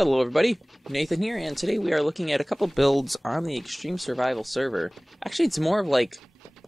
Hello everybody, Nathan here, and today we are looking at a couple builds on the Extreme Survival server. Actually, it's more of like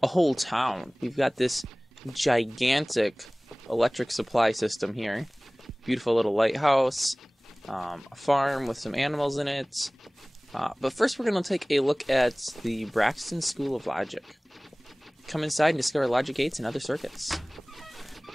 a whole town. We've got this gigantic electric supply system here. Beautiful little lighthouse, um, a farm with some animals in it. Uh, but first we're going to take a look at the Brackston School of Logic. Come inside and discover logic gates and other circuits.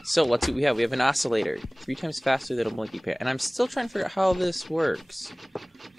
So let's see what we have. We have an oscillator, three times faster than a blinky plant. And I'm still trying to figure out how this works.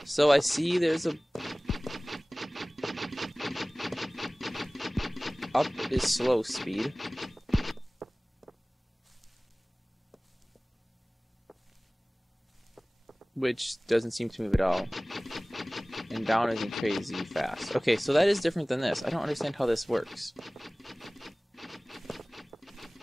So I see there's a... Up is slow speed. Which doesn't seem to move at all. And down isn't crazy fast. Okay, so that is different than this. I don't understand how this works.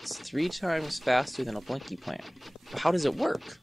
It's three times faster than a blinky plant. But how does it work?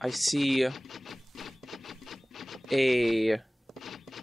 I see a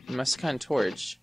Mesecon torch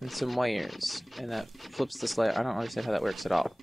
and some wires, and that flips this light. I don't understand how that works at all.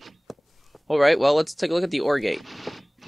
Alright, well, let's take a look at the OR gate.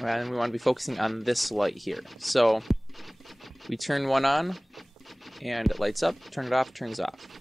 And we want to be focusing on this light here. So, we turn one on, and it lights up, turn it off, turns off.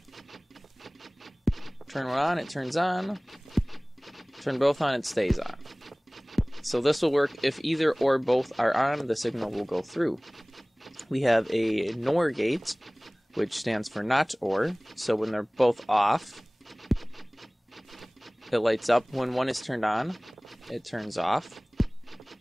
Turn one on, it turns on. Turn both on, it stays on. So this will work if either or both are on, the signal will go through. We have a NOR gate, which stands for not OR. So when they're both off, it lights up. When one is turned on, it turns off.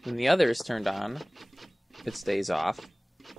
When the other is turned on, it stays off.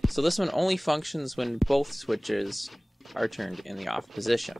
So this one only functions when both switches are turned in the off position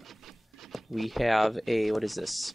we have a, what is this?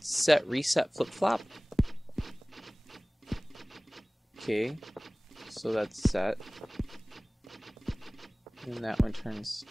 Set reset flip flop. Okay, so that's set. And that one turns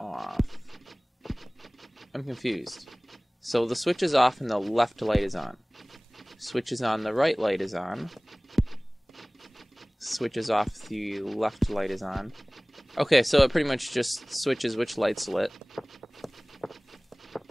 off. I'm confused. So the switch is off and the left light is on. Switch is on, the right light is on. Switch is off, the left light is on. Okay, so it pretty much just switches which light's lit.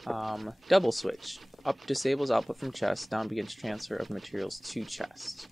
Um, double switch. Up disables output from chest, down begins transfer of materials to chest.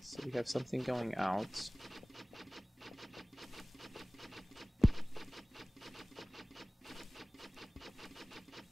So we have something going out.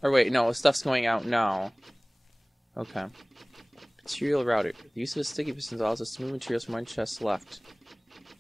Or wait, no, stuff's going out now. Okay. Material router. The use of a sticky pistons allows us to move materials from one chest left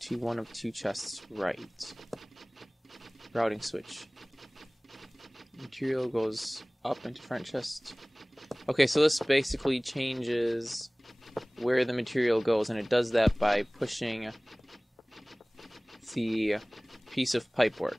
to one of two chests right. Routing switch. Material goes up into front chest. Okay, so this basically changes where the material goes, and it does that by pushing the piece of pipework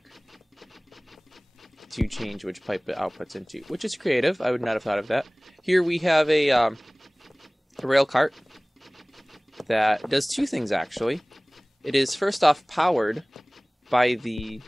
to change which pipe it outputs into, which is creative. I would not have thought of that. Here we have a um, a rail cart that does two things actually. It is first off powered by the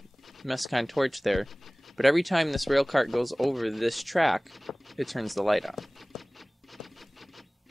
Mesecon torch there, but every time this rail cart goes over this track, it turns the light on.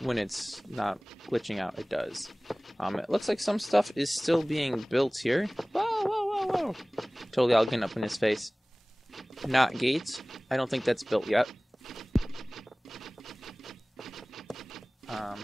When it's not glitching out, it does. Um, it looks like some stuff is still being built here. Whoa, whoa, whoa, whoa! Totally all getting up in his face. Not gates. I don't think that's built yet. Um,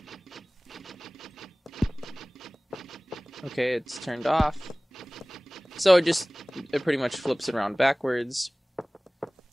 okay, it's turned off. So it just, it pretty much flips around backwards.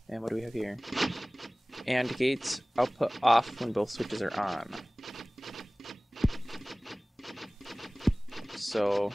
And what do we have here? And gates output off when both switches are on. So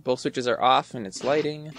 both switches are off and it's lighting.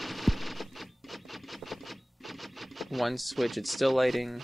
One switch, it's still lighting.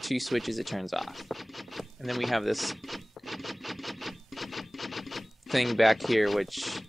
Two switches, it turns off. And then we have this thing back here, which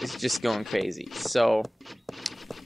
is just going crazy. So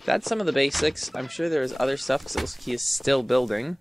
that's some of the basics. I'm sure there's other stuff because he is still building.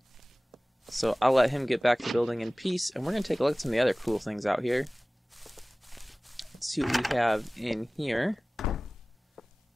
So I'll let him get back to building in peace. And we're going to take a look at some of the other cool things out here. Let's see what we have in here.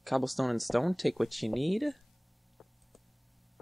Cobblestone and stone, take what you need.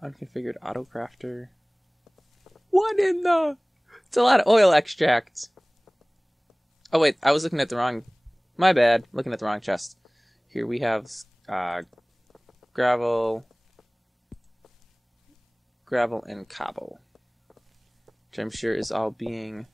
Unconfigured auto crafter. What in the... It's a lot of oil extracts. Oh wait, I was looking at the wrong. My bad. Looking at the wrong chest. Here we have uh, gravel, gravel, and cobble. Which I'm sure is all being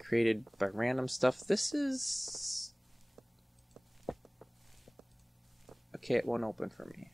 created by random stuff. This is... Okay, it won't open for me.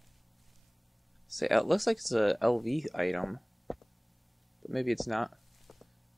Say, it looks like it's a LV item. But maybe it's not.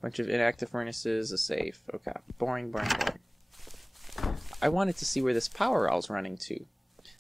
Bunch of inactive furnaces, a safe. Okay, boring, boring, boring. I wanted to see where this power is running to.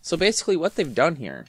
So basically what they've done here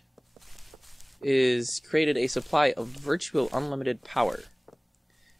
is created a supply of virtual unlimited power.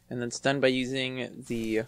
And that's done by using the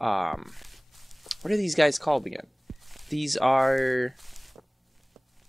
um what are these guys called again? These are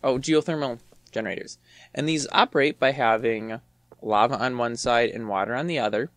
oh geothermal generators. And these operate by having lava on one side and water on the other,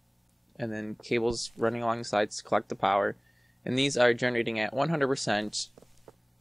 and then cables running along the sides to collect the power. And these are generating at 100%.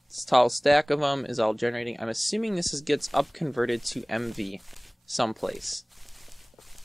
This tall stack of them is all generating. I'm assuming this is, gets up converted to MV someplace.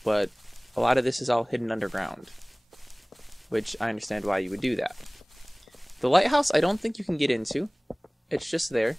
But a lot of this is all hidden underground, which I understand why you would do that. The lighthouse, I don't think you can get into. It's just there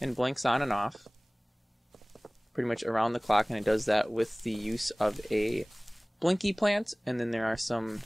and blinks on and off pretty much around the clock, and it does that with the use of a blinky plant, and then there are some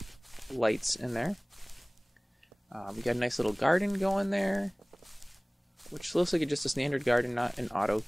lights in there. Um, we got a nice little garden going there, which looks like just a standard garden, not an auto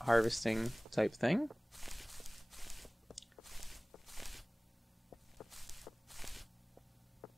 harvesting type thing.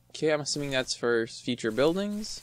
Okay, I'm assuming that's for future buildings.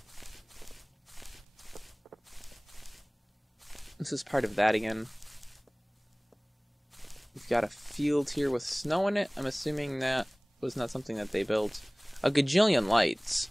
This is part of that again. We've got a field here with snow in it. I'm assuming that was not something that they built. A gajillion lights.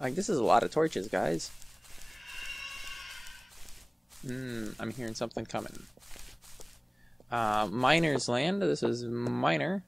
Like, this is a lot of torches, guys. Hmm, I'm hearing something coming. Uh, miner's land. This is miner.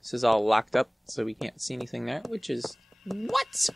This is all locked up, so we can't see anything there, which is... What?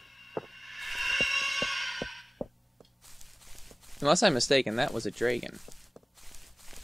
Unless I'm mistaken, that was a dragon.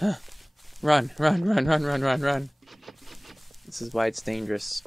Huh. Run, run, run, run, run, run, run. This is why it's dangerous.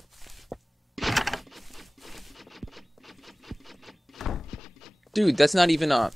Dude, that's not even a...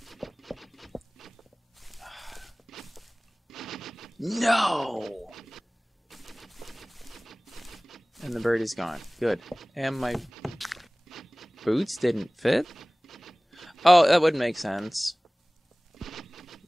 No! And the bird is gone. Good. And my boots didn't fit? Oh, that would make sense.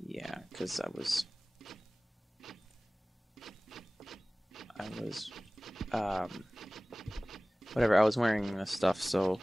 Yeah, because I was... I was, um, whatever, I was wearing this stuff, so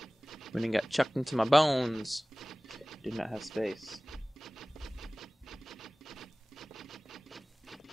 when it got chucked into my bones, did not have space.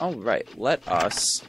Alright, let us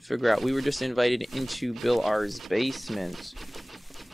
figure out. We were just invited into Billr's basement.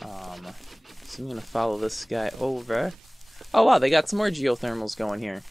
Um, so I'm gonna follow this guy over. Oh wow, they got some more geothermals going here.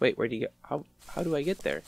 Wait, where do you get? How how do I get there?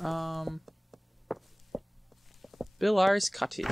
Um, Billr's cottage.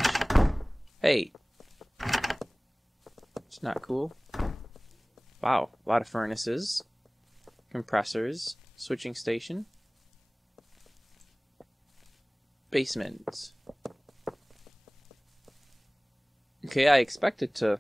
Hey. It's not cool. Wow, a lot of furnaces, compressors, switching station, basement. Okay, I expected to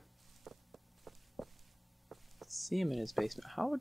see him in his basement. How would...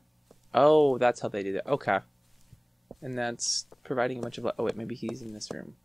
Oh, that's how they do that. Okay. And that's providing a bunch of... Oh, wait, maybe he's in this room.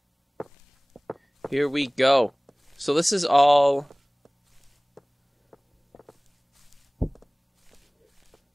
Here we go. So this is all...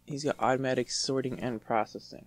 He's got automatic sorting and processing.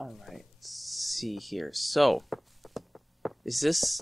Alright, see here. So, is this...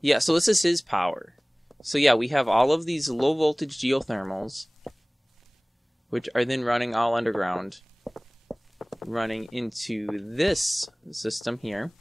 Yeah, so this is his power. So yeah, we have all of these low voltage geothermals, which are then running all underground, running into this system here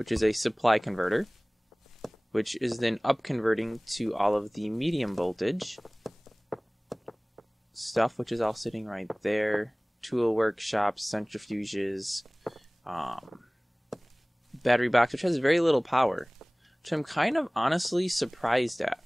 which is a supply converter, which is then up converting to all of the medium voltage stuff, which is all sitting right there. Tool workshops, centrifuges, um, battery box, which has very little power, which I'm kind of honestly surprised at.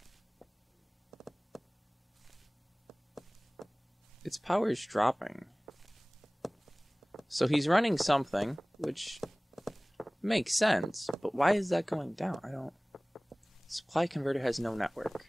Its power is dropping. So he's running something, which Makes sense, but why is that going down? I don't... Supply converter has no network.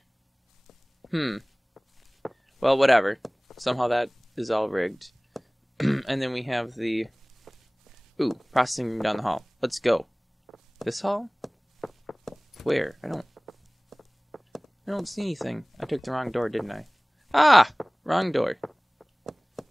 Hmm. Well, whatever. Somehow that is all rigged. and then we have the Ooh, processing room down the hall. Let's go. This hall? Where? I don't... I don't see anything. I took the wrong door, didn't I? Ah! Wrong door.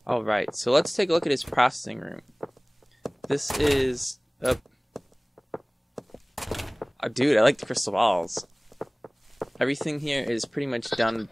Alright, so let's take a look at his processing room. This is... a. Oh, dude, I like the crystal balls. Everything here is pretty much done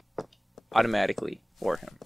automatically for him.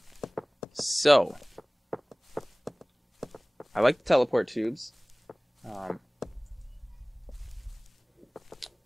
So, I like the teleport tubes. Um,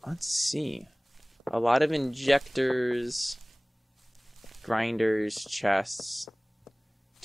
let's see. A lot of injectors, grinders, chests,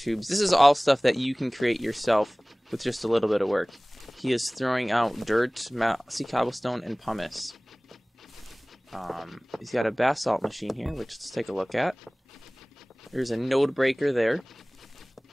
tubes. This is all stuff that you can create yourself with just a little bit of work. He is throwing out dirt, mossy cobblestone, and pumice. Um, he's got a basalt machine here, which let's take a look at. There's a node breaker there.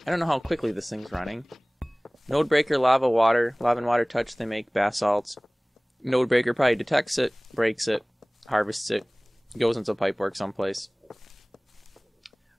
I don't know how quickly this thing's running. Node breaker, lava, water. Lava and water touch, they make basalt. Node breaker probably detects it, breaks it, harvests it, goes into pipework someplace.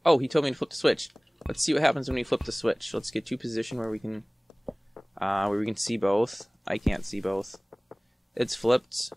Oh, he told me to flip the switch. Let's see what happens when we flip the switch. Let's get to a position where we can uh, where we can see both. I can't see both. It's flipped.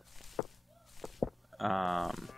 Um,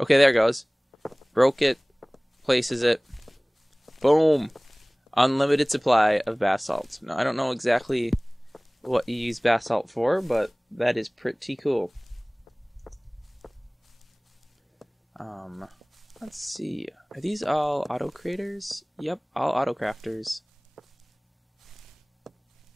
okay, there it goes. Broke it. Places it. Boom. Unlimited supply of basalt. Now, I don't know exactly what you use basalt for, but that is pretty cool. Um, let's see. Are these all auto creators? Yep, all auto crafters.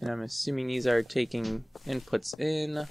And I'm assuming these are taking inputs in.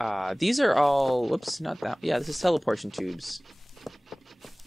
Uh, these are all, whoops, not that, yeah, this is teleportation tubes.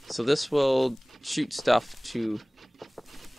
So this will shoot stuff to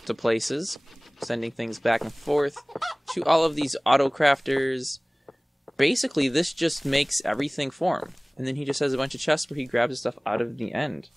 to places, sending things back and forth to all of these auto crafters. Basically, this just makes everything form. And then he just has a bunch of chests where he grabs stuff out of the end.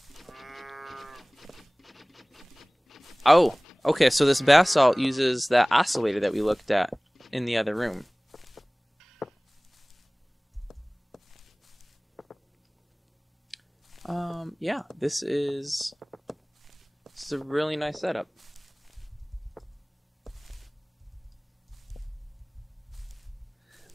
Oh, okay, so this basalt uses that oscillator that we looked at in the other room. Um, yeah, this is, this is a really nice setup.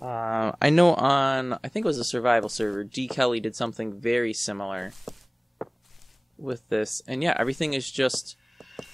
Uh, I know on, I think it was a survival server, D. Kelly did something very similar with this. And yeah, everything is just,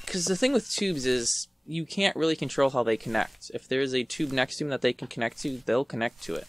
because the thing with tubes is you can't really control how they connect. If there's a tube next to them that they can connect to, they'll connect to it.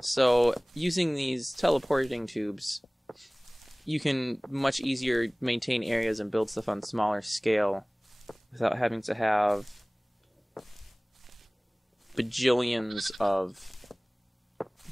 So using these teleporting tubes, you can much easier maintain areas and build stuff on smaller scale without having to have bajillions of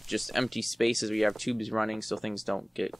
just empty spaces where you have tubes running so things don't get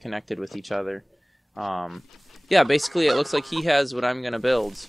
connected with each other. Um, yeah, basically it looks like he has what I'm gonna build.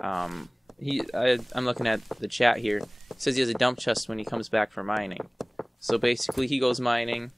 Um, he, I, I'm looking at the chat here. It says he has a dump chest when he comes back from mining. So basically he goes mining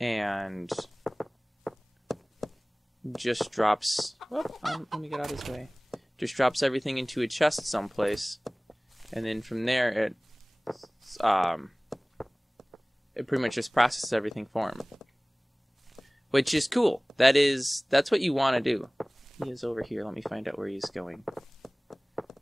and just drops. Oh, um, let me get out of his way. Just drops everything into a chest someplace, and then from there it um it pretty much just processes everything for him, which is cool. That is that's what you want to do. He is over here. Let me find out where he's going.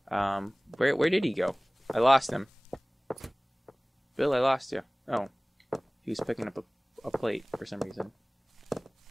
Um, where where did he go? I lost him. Bill, I lost you. Oh, he was picking up a, a plate for some reason.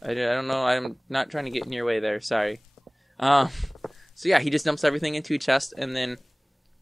I, I don't know. I'm not trying to get in your way there. Sorry. Um, so yeah, he just dumps everything into a chest, and then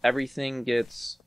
everything gets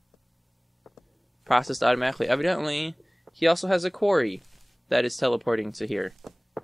processed automatically. Evidently, he also has a quarry that is teleporting to here.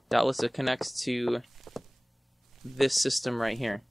Doubtless it connects to this system right here.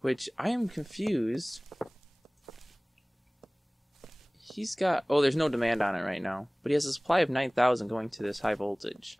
Which I am confused. He's got... Oh, there's no demand on it right now. But he has a supply of 9,000 going to this high voltage.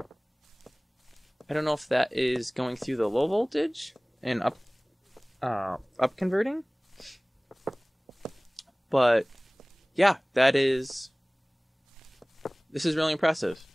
I don't know if that is going through the low voltage and up uh, up converting. But yeah, that is this is really impressive.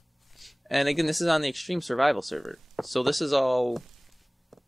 And again, this is on the extreme survival server. So this is all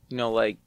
you know like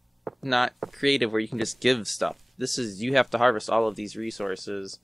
not creative where you can just give stuff. This is you have to harvest all of these resources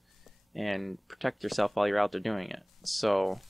and protect yourself while you're out there doing it. So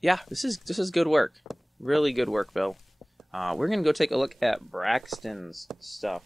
yeah, this is this is good work. Really good work, Bill. Uh, we're gonna go take a look at Brackston's stuff.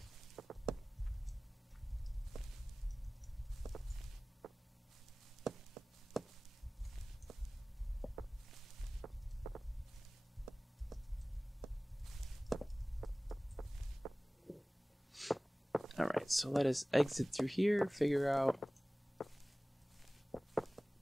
Alright, so let us exit through here, figure out.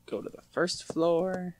Go to the first floor.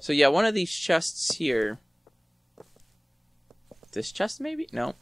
So, yeah, one of these chests here. This chest, maybe? No.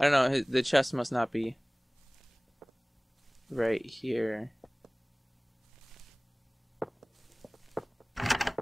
I don't know. The chest must not be right here.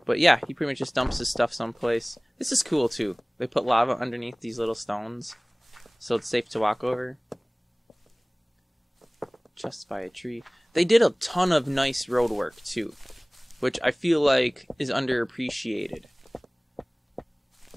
But yeah, he pretty much just dumps his stuff someplace. This is cool too. They put lava underneath these little stones, so it's safe to walk over just by a tree. They did a ton of nice road work too, which I feel like is underappreciated.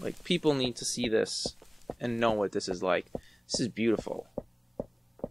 Like people need to see this and know what this is like. This is beautiful.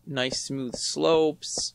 Nice smooth slopes,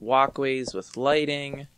walkways with lighting.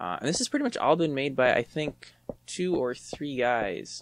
Uh, and this has pretty much all been made by I think two or three guys.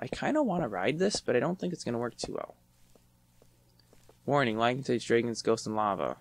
I kind of want to ride this, but I don't think it's going to work too well. Warning, lion contains dragons, ghosts, and lava.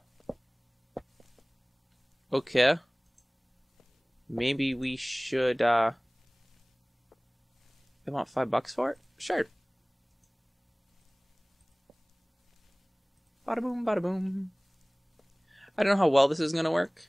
Okay. Maybe we should, uh... They want five bucks for it? Sure. Bada boom, bada boom. I don't know how well this is gonna work.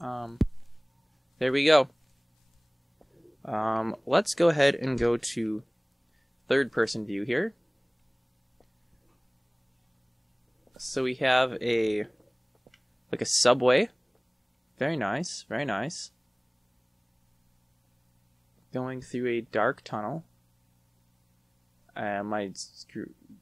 Um, there we go. Um, let's go ahead and go to third person view here. So we have a like a subway. Very nice, very nice. Going through a dark tunnel. Uh, my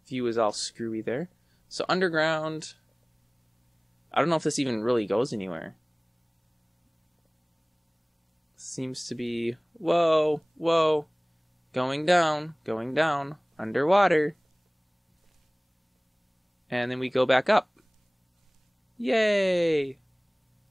view is all screwy there. So underground. I don't know if this even really goes anywhere seems to be whoa, whoa, going down, going down, underwater. And then we go back up. Yay!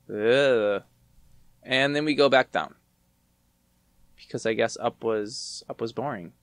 Ugh. And then we go back down. Because I guess up was up was boring.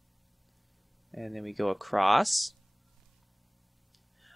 And then we go across.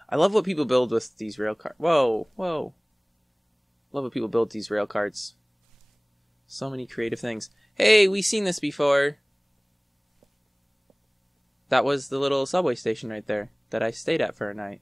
I love what people build with these rail cars. Whoa, whoa. Love what people build these rail carts. So many creative things. Hey, we've seen this before. That was the little subway station right there that I stayed at for a night.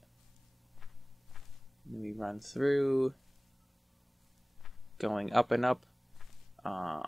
we run through, going up and up. Uh,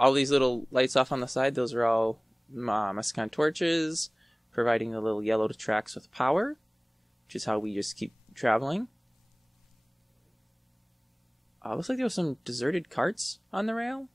all these little lights off on the side, those are all uh, Mesecon torches, providing the little yellow tracks with power, which is how we just keep traveling. Uh, looks like there was some deserted carts on the rail.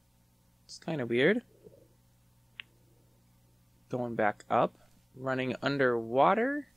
It's kind of weird. Going back up. Running underwater.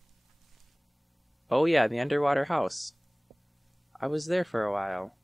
Oh yeah, the underwater house. I was there for a while.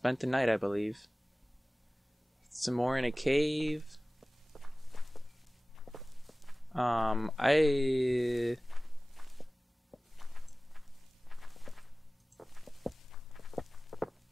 Spent the night, I believe. Some more in a cave. Um, I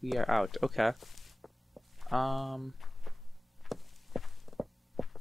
We are out. Okay. Um.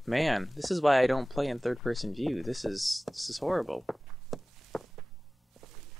Man, this is why I don't play in third-person view. This is this is horrible.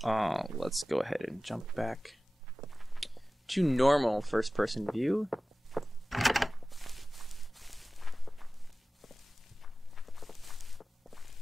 Oh, let's go ahead and jump back to normal first-person view.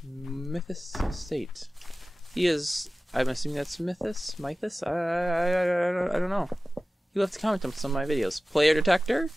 Mythos Estate. He is. I'm assuming that's Mythos. Mythos. I I I, I don't know. You left a comment on some of my videos. Player detector?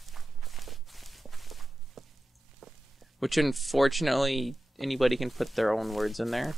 Which unfortunately anybody can put their own words in there.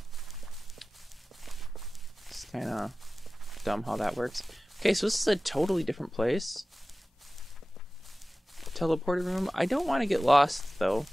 It's kind of dumb how that works. Okay, so this is a totally different place. Teleporter room. I don't want to get lost though.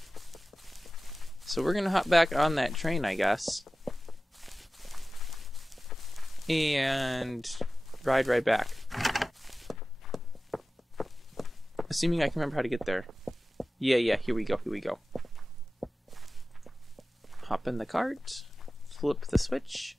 So we're gonna hop back on that train, I guess. And ride right back. Assuming I can remember how to get there. Yeah, yeah, here we go, here we go. Hop in the cart, flip the switch,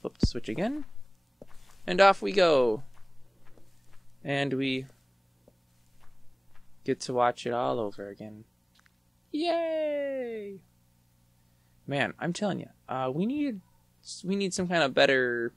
flip the switch again, and off we go. And we get to watch it all over again. Yay! Man, I'm telling you, uh, we need we need some kind of better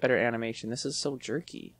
better animation. This is so jerky.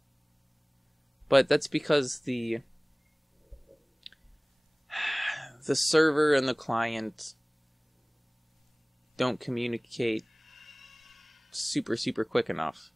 But that's because the the server and the client don't communicate super super quick enough.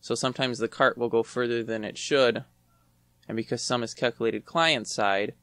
So sometimes the cart will go further than it should, and because some is calculated client side,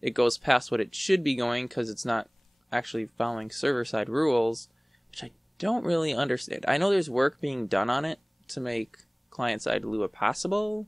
it goes past what it should be going because it's not actually following server side rules, which I don't really understand. I know there's work being done on it to make client side Lua possible,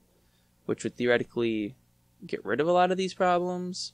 which would theoretically get rid of a lot of these problems.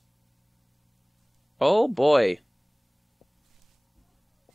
Oh boy.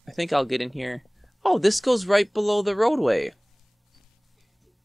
I think I'll get in here. Oh, this goes right below the roadway.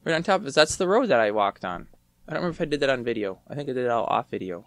Right on top of us. That's the road that I walked on. I don't remember if I did that on video. I think I did it all off video.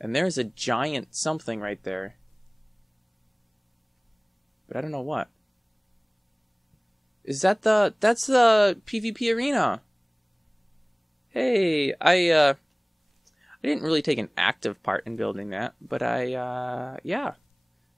And there's a giant something right there. But I don't know what. Is that the... That's the PvP arena. Hey, I, uh... I didn't really take an active part in building that, but I, uh... Yeah.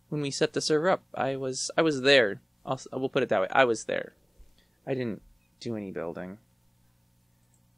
When we set the server up, I was... I was there. I'll, I will put it that way. I was there. I didn't do any building.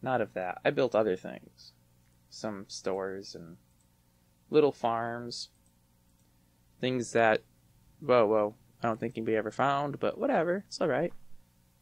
Not of that. I built other things. Some stores and little farms. Things that, whoa, whoa, I don't think anybody ever found, but whatever. It's alright.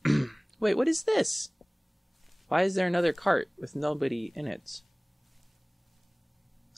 Wait, what is this? Why is there another cart with nobody in it?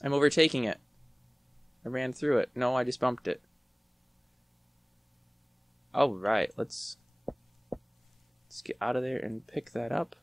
I'm overtaking it. I ran through it. No, I just bumped it. Alright, let's Let's get out of there and pick that up.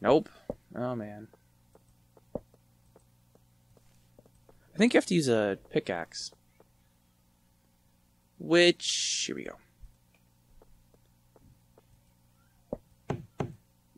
Nope. Oh, man. I think you have to use a pickaxe. Which, here we go.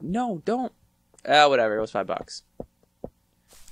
No, don't. Ah, whatever. It was five bucks.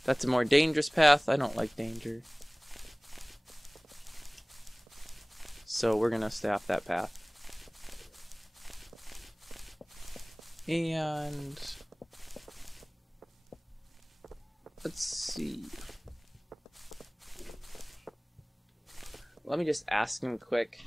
That's a more dangerous path. I don't like danger. So we're going to stay off that path. And let's see. Let me just ask him quick.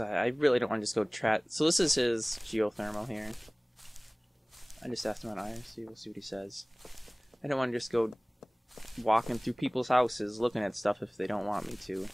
I, I, really don't want to just go try. So this is his geothermal here. I just asked him on IRC. We'll see what he says. I don't want to just go walking through people's houses looking at stuff if they don't want me to.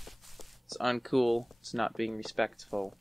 It's uncool. It's not being respectful.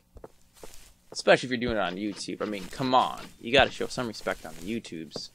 Especially if you're doing it on YouTube. I mean, come on. You gotta show some respect on the YouTubes.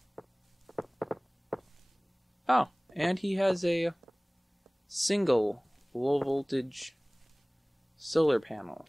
Oh, and he has a single low voltage solar panel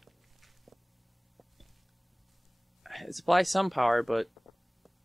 it supplies some power, but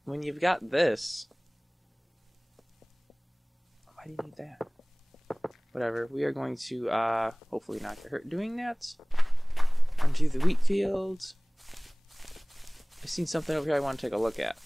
when you've got this, why do you need that? Whatever. We are going to uh, hopefully not get hurt doing that. Onto the wheat fields. I've seen something over here I want to take a look at.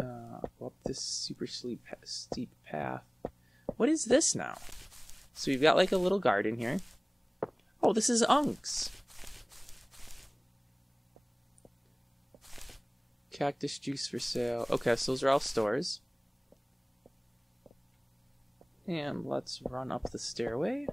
Uh, up this super steep, steep path. What is this now? So we've got like a little garden here. Oh, this is Unks. Cactus juice for sale. Okay, so those are all stores. And let's run up the stairway.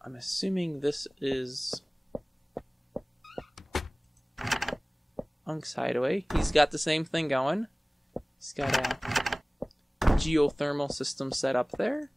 I'm assuming this is Unk's hideaway. He's got the same thing going. He's got a geothermal system set up there.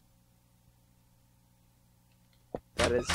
That is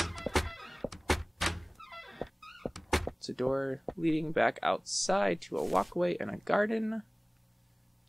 it's a door leading back outside to a walkway and a garden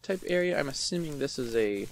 type area. I'm assuming this is a,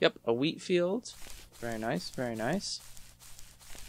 yep, a wheat field. Very nice, very nice.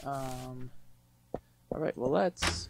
Um, all right, well let's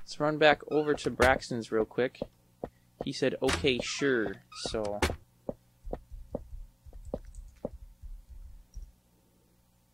let's run back over to Brackston's real quick. He said, "Okay, sure." So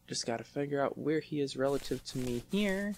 Just gotta figure out where he is relative to me here.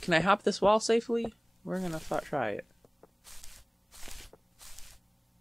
Can I hop this wall safely? We're gonna try it.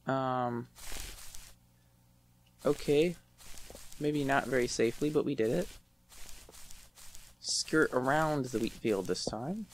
Um. Okay. Maybe not very safely, but we did it. Skirt around the wheat field this time.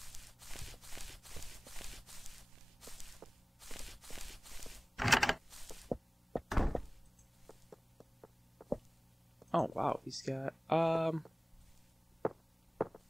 Oh, wow, he's got, um,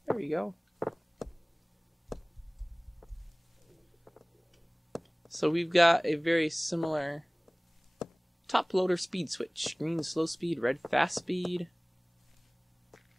there we go. So we've got a very similar top loader speed switch. Green slow speed, red fast speed.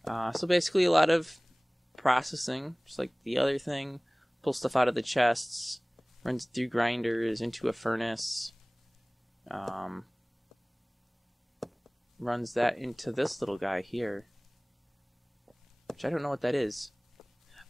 Uh, so basically a lot of processing, just like the other thing. Pull stuff out of the chests, runs through grinders into a furnace. Um, runs that into this little guy here. Which I don't know what that is.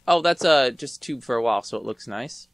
Oh, that's uh, just a tube for a while, so it looks nice.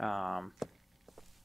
Um,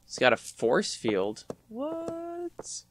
it's got a force field. What?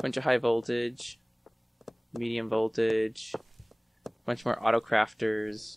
Bunch of high voltage, medium voltage, bunch more auto crafters.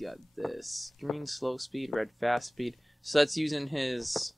got this green slow speed, red fast speed. So that's using his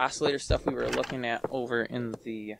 oscillator stuff we were looking at over in the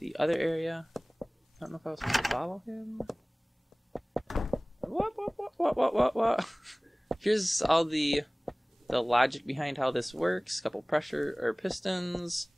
the other area. I don't know if I was supposed to follow him. What what what what what what what? Here's all the the logic behind how this works. Couple pressure or pistons.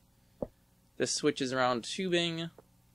This switches around tubing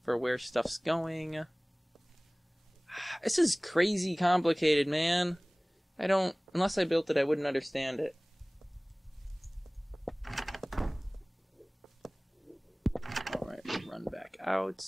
for where stuff's going. This is crazy complicated, man. I don't... Unless I built it, I wouldn't understand it. Alright, run back out.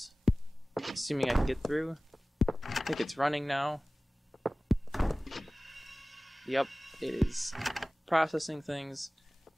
Assuming I can get through. I think it's running now. Yep, it is processing things.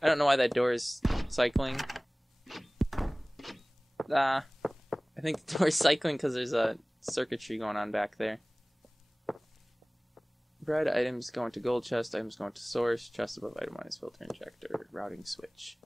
I don't know why that door is cycling. Ah, uh, I think the door is cycling because there's a circuitry going on back there. Bread items going to gold chest, items going to source, chest above itemized filter injector, routing switch.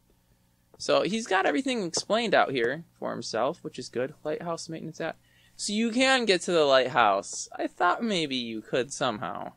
So he's got everything explained out here for himself, which is good. Lighthouse maintenance at. So you can get to the lighthouse. I thought maybe you could somehow.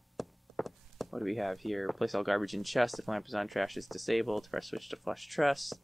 What do we have here? Place all garbage in chest. If lamp is on, trash is disabled. Press switch to flush chest.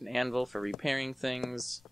An anvil for repairing things.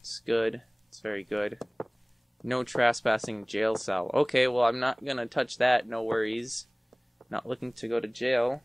It's good. It's very good. No trespassing jail cell. Okay, well, I'm not gonna touch that. No worries. Not looking to go to jail.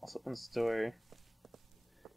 Also open store.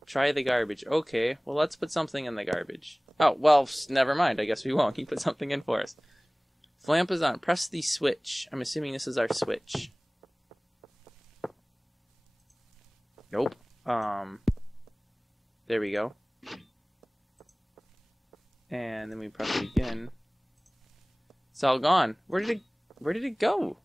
Try the garbage. Okay, well, let's put something in the garbage. Oh, well, never mind. I guess we won't. He put something in for us. If lamp is on, press the switch. I'm assuming this is our switch. Nope. Um, there we go. And then we press it again. It's all gone. Where did it where did it go?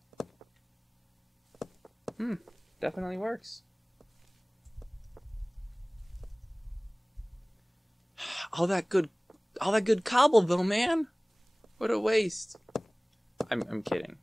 Hmm, definitely works. All that good all that good cobbleville, man. What a waste. I'm I'm kidding.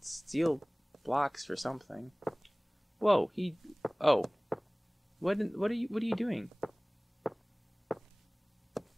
Steel blocks for something. Whoa, he oh. What what are you what are you doing?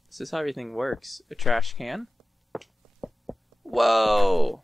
This is how everything works. A trash can. Whoa!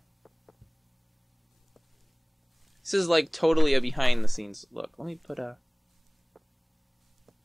This is like totally a behind the scenes look. Let me put a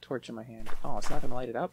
torch in my hand. Oh, it's not gonna light it up?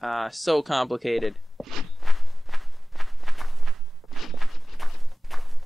Uh, so complicated.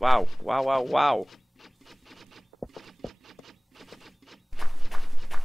Wow, wow, wow, wow.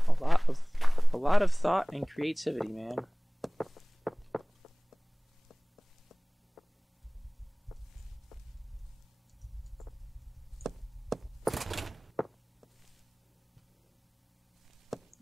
A lot of a lot of thought and creativity, man.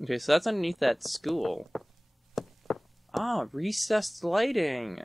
Okay, so that's underneath that school. Ah, recessed lighting.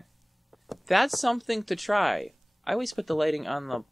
That's something to try. I always put the lighting on the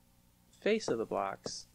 face of the blocks.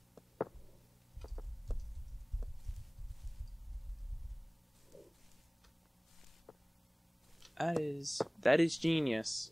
That is that is genius.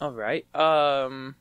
All right. Um.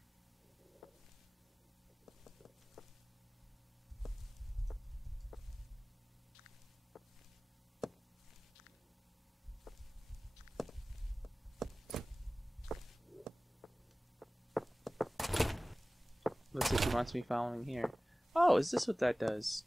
Looks like he wants me following here. Oh, is this what that does?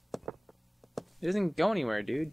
It doesn't go anywhere, dude.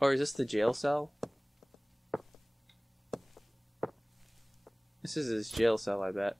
Or is this the jail cell? This is his jail cell, I bet.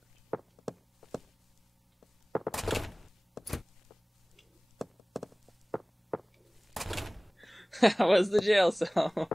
That was the jail cell.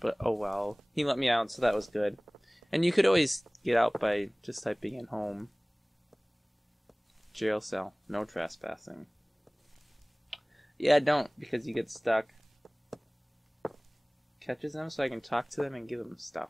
but oh well. Let me out, so that was good. And you could always get out by just typing in home. Jail cell. No trespassing. Yeah, don't, because you get stuck. Catches them so I can talk to them and give them stuff.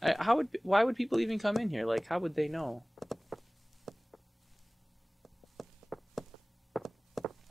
I, how would why would people even come in here? Like, how would they know?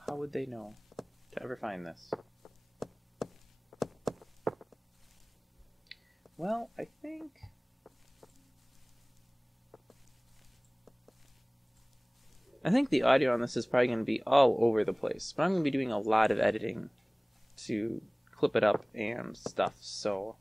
How would they know to ever find this? Well, I think... I think the audio on this is probably going to be all over the place, but I'm going to be doing a lot of editing to clip it up and stuff, so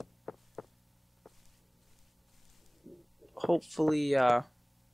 hopefully uh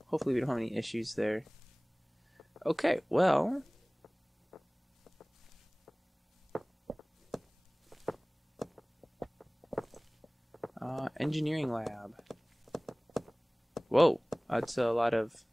hopefully we don't have any issues there. Okay, well, Uh, engineering lab. Whoa, that's a lot of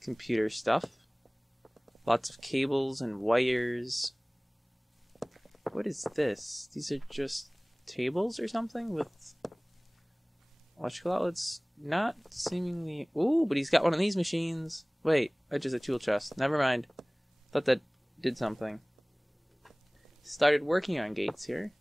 computer stuff. Lots of cables and wires. What is this? These are just tables or something with electrical outlets? Not seemingly. Ooh, but he's got one of these machines. Wait, that's just a tool chest. Never mind. Thought that did something. Started working on gates here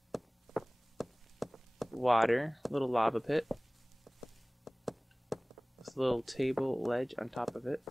water, little lava pit. A little table ledge on top of it.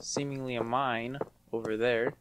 Seemingly a mine over there.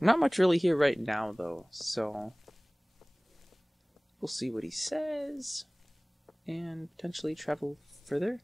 Not much really here right now, though, so we'll see what he says and potentially travel further.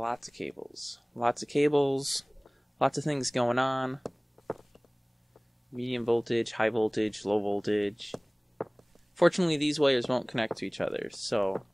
Lots of cables. Lots of cables. Lots of things going on. Medium voltage, high voltage, low voltage. Fortunately, these wires won't connect to each other, so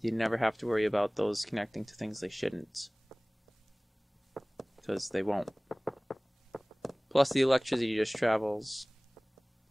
you never have to worry about those connecting to things they shouldn't. Because they won't. Plus, the electricity just travels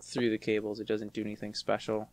through the cables. It doesn't do anything special.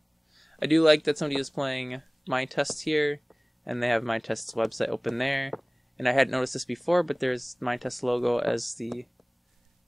I do like that somebody is playing Minetest here and they have Minetest's website open there. And I hadn't noticed this before, but there's Minetest logo as the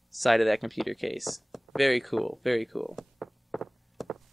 side of that computer case. Very cool, very cool.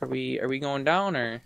Are we are we going down or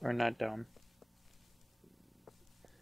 or not down?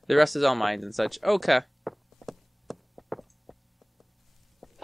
The rest is all mines and such. Okay.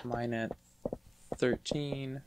Mine at 13.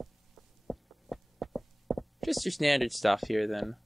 Just your standard stuff here then.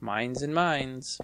Mines and mines.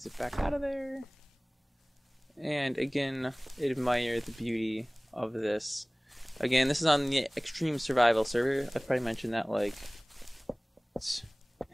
Exit back out of there. And again, admire the beauty of this. Again, this is on the Extreme Survival server. I've probably mentioned that like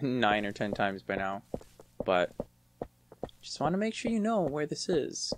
nine or ten times by now. But just want to make sure you know where this is.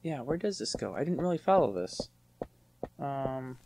Yeah, where does this go? I didn't really follow this. Um,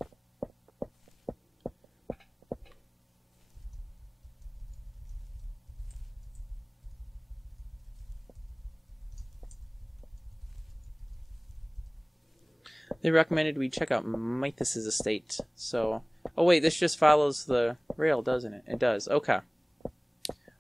they recommended we check out Mythos's estate. So, oh wait, this just follows the rail, doesn't it? It does. Okay.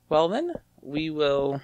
Well then, we will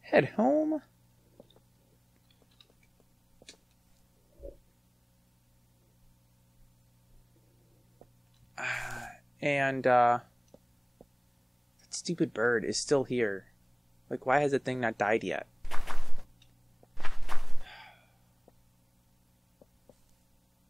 head home. and uh, that stupid bird is still here. Like, why has the thing not died yet?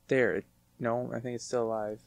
There. No, I think it's still alive.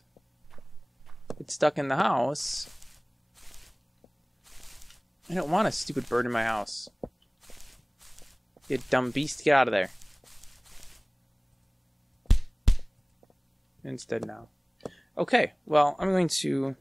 It's stuck in the house. I don't want a stupid bird in my house. You dumb beast, get out of there. Instead now. Okay, well, I'm going to...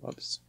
Whoops.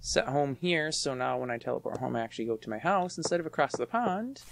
Set home here, so now when I teleport home, I actually go to my house instead of across the pond.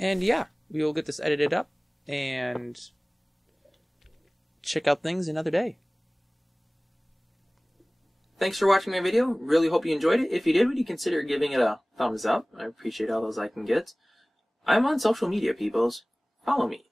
And yeah, we will get this edited up and check out things another day. Thanks for watching my video. Really hope you enjoyed it. If you did, would you consider giving it a thumbs up? I appreciate all those I can get. I'm on social media, peoples. Follow me.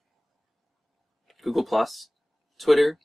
Google Plus, Twitter,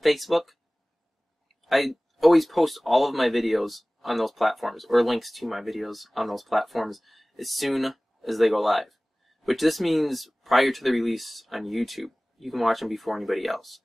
Facebook. I always post all of my videos on those platforms, or links to my videos on those platforms, as soon as they go live. Which this means prior to the release on YouTube. You can watch them before anybody else.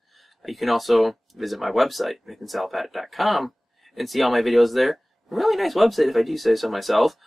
You can also visit my website, nathansalapat.com, and see all my videos there. Really nice website, if I do say so myself.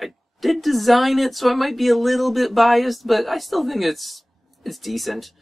I did design it, so I might be a little bit biased, but I still think it's it's decent.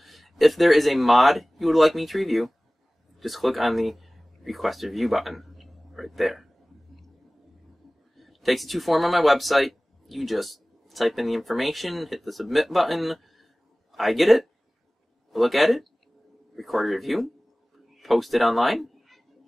If there is a mod you would like me to review, just click on the request a review button right there. Takes you to form on my website. You just type in the information, hit the submit button. I get it, look at it, record a review, post it online.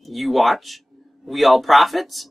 You watch, we all profit.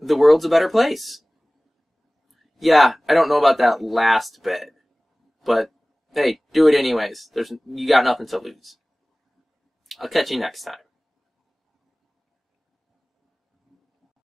The world's a better place. Yeah, I don't know about that last bit, but hey, do it anyways. There's you got nothing to lose. I'll catch you next time.